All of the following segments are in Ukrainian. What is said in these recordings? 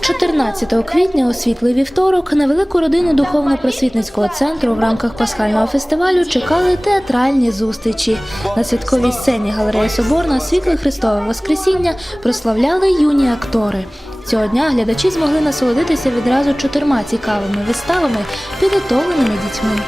14 квітня у вівторок на велику родину духовно-просвітницького центру в рамках пасхального фестивалю чекали театральні зустрічі. На святковій сцені галереї Соборна світле Христове Воскресіння прославляли юні актори. Цього дня глядачі змогли насолодитися відразу чотирма цікавими виставами, підготовленими дітьми.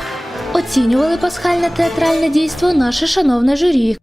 Оцінювали пасхальне театральне дійство наше шановне журі.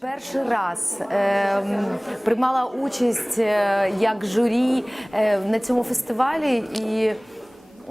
Перший раз ем, приймала участь е, як журі е, на цьому фестивалі, і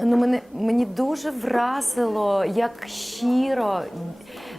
ну, мене, мені дуже вразило, як щиро.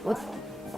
От,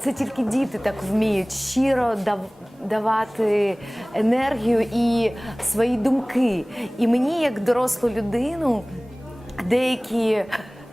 це тільки діти так вміють щиро дав, давати енергію і свої думки. І мені, як дорослу людину, деякі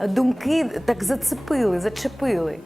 думки так зацепили, зачепили,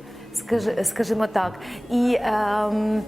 скажімо так. І, ем,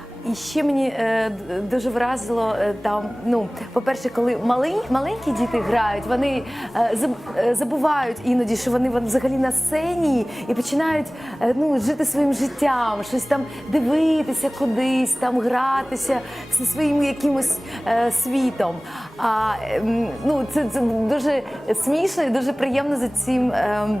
і ще мені е, дуже вразило е, там. Ну, по-перше, коли малень, маленькі діти грають, вони е, е, забувають іноді, що вони вон взагалі на сцені і починають е, ну, жити своїм життям, щось там дивитися кудись, там гратися зі своїм якимось е, світом. А ем, ну, це, це дуже смішно і дуже приємно за цим ем,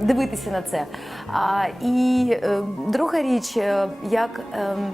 дивитися на це. А, і е, друга річ, е, як. ем,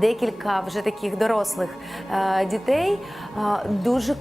декілька вже таких дорослих е, дітей е, дуже.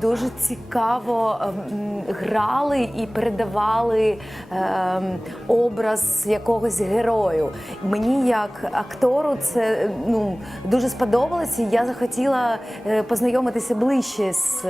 Дуже цікаво ем, грали і передавали ем, образ якогось герою. Мені як актору це ну дуже сподобалося. Я захотіла е, познайомитися ближче з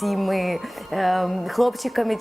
цими ем, хлопчиками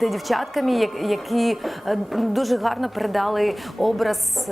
та дівчатками, які дуже гарно передали образ.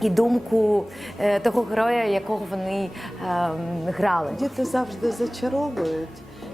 І думку е, того героя, якого вони ем, грали. Діти завжди зачаровують.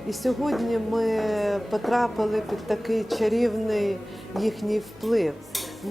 І сьогодні ми потрапили під такий чарівний їхній вплив.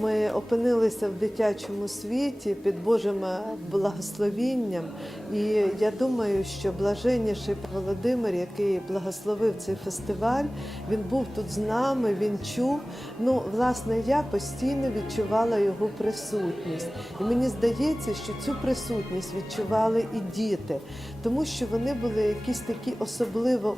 Ми опинилися в дитячому світі під Божим благословінням. І я думаю, що блаженніший Володимир, який благословив цей фестиваль, він був тут з нами, він чув. Ну, власне, я постійно відчувала його присутність. І мені здається, що цю присутність відчували і діти, тому що вони були якісь такі особливо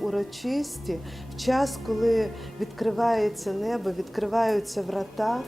урочисті в час, коли відкривається небо, відкриваються врата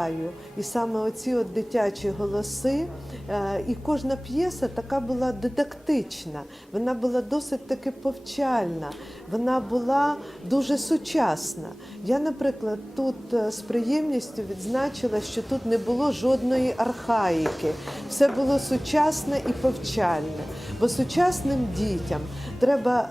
раю. І саме оці от дитячі голоси, е, і кожна п'єса така була дидактична, вона була досить таки повчальна, вона була дуже сучасна. Я, наприклад, тут е, з приємністю відзначила, що тут не було жодної архаїки. Все було сучасне і повчальне. Бо сучасним дітям треба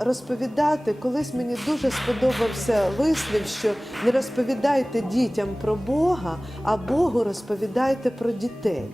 розповідати. Колись мені дуже сподобався вислів, що не розповідайте дітям про Бога, а Богу розповідайте про дітей.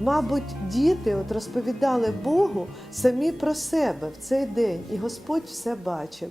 Мабуть, діти от розповідали Богу самі про себе в цей день, і Господь все бачив.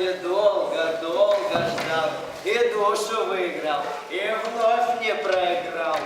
Засаде долго-долго ждал, и душу выиграл, и вновь не проиграл.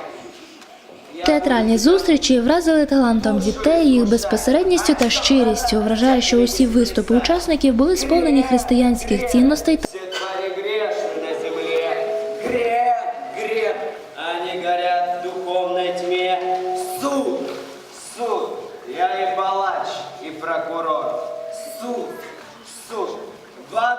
Театральні зустрічі вразили талантом дітей, їх безпосередністю та щирістю. Вражає, що усі виступи учасників були сповнені християнських цінностей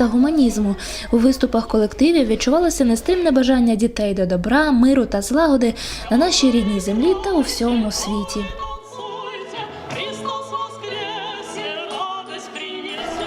та гуманізму. У виступах колективів відчувалося нестримне бажання дітей до добра, миру та злагоди на нашій рідній землі та у всьому світі.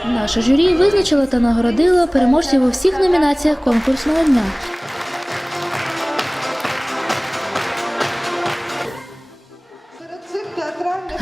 Наше журі визначило та нагородило переможців у всіх номінаціях конкурсного дня.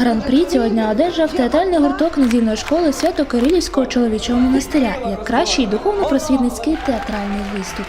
Гран-прі цього дня одержав театральний гурток недільної школи Свято-Кирилівського чоловічого монастиря як кращий духовно-просвітницький театральний виступ.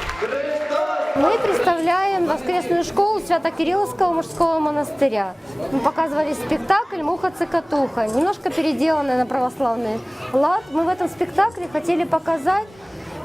Мы представляем воскресную школу Свято-Кирилловского мужского монастыря. Мы показывали спектакль «Муха-цикатуха», немножко переделанный на православный лад. Мы в этом спектакле хотели показать,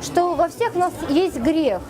что во всех нас есть грех.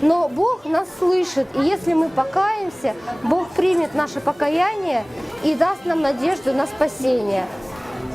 Но Бог нас слышит, и если мы покаемся, Бог примет наше покаяние и даст нам надежду на спасение.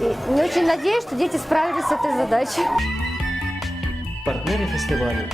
И не очень надеюсь, что дети справились с этой задачей. Партнери фестивалю.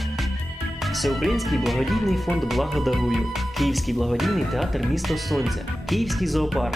Всеукраїнський благодійний фонд Благодарую, Київський благодійний театр Місто Сонця, Київський зоопарк,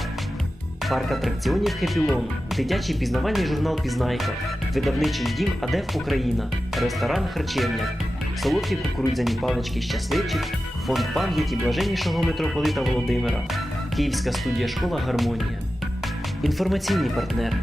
парк атракціонів Хепілон, дитячий пізнавальний журнал Пізнайка, видавничий дім Адеф Україна, ресторан Харчевня, солодкі кукурудзяні палички Щасливчик, фонд пам'яті блаженнішого митрополита Володимира, Київська студія школа Гармонія. Інформаційні партнери.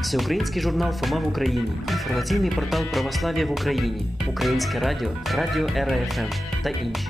Всеукраїнський журнал Фома в Україні, інформаційний портал Православ'я в Україні, Українське радіо, Радіо РФМ та інші.